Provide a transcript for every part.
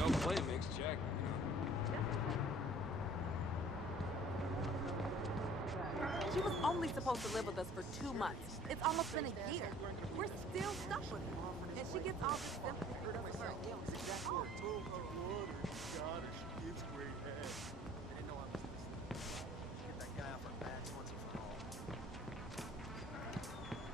She was only supposed to live with us for two months. It's almost been a year. We're still stuck with her. And she gets all this sympathy for the world. Oh.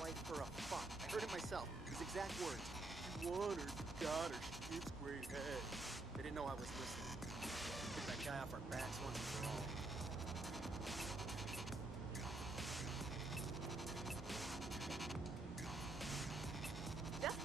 Wife for a fuck. I heard it myself. His exact words. You want her, you got her, she gives great head. They didn't know I was listening.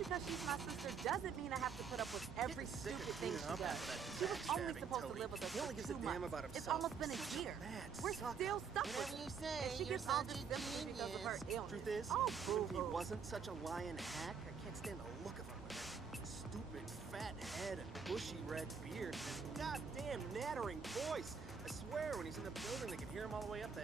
Because she's my sister doesn't mean I have to put up with every Getting sick of stupid thing she does. She was only backstabbing supposed to live with us He for only gives a two damn months. about It's almost been a Such year. mad We're sucker. still stuck with Whatever her. you say, And she gets all such this a sympathy because of her genius. illness. Truth is, oh, even if he wasn't such a lying hack, I can't stand the look of him with that stupid fat head and bushy red beard and his goddamn nattering voice. I swear, when he's in the building, they can hear him all the way up to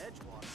Edgewater.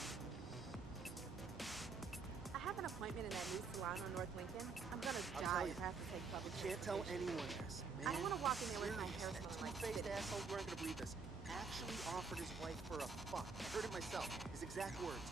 I have an appointment in that new salon on North Lincoln. I'm gonna die if. I have to take public You can't tell anyone this. Man, I don't wanna walk in there with my hair smelling like two-faced asshole, you aren't gonna believe this. Actually offered his wife for a fuck. I heard it myself. His exact words.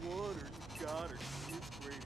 You want her, you got her, gives great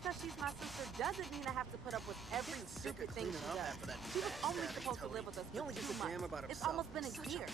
because she's my sister doesn't mean I have to put up with every Getting stupid thing she does. after that She was only backstabbing supposed to live with us He for only two gives a damn months. about It's almost been a Such a year.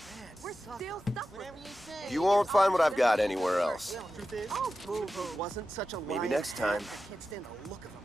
We're still stuck with Whatever her. you say. You won't find what I've got anywhere else. her illness. Truth is, Oh, even if he boo-hoo. wasn't such a Maybe lying next time. I can't stand the look of him